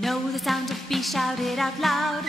know the sound of B, shout out loud.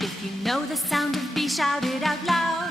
If you know the sound of B, shout it out loud.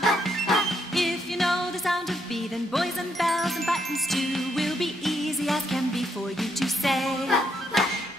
If you know the sound of B, then boys and bells and buttons too will be easy as can be for you to say.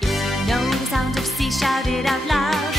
If you know the sound of C, shout it out loud.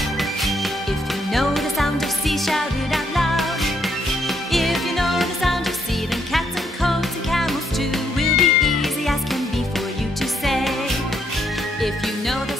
If you know the sound of C, shout it out loud. If you know the sound of C, then cats and coats and camels too will be easy as can be for you to say. If you know the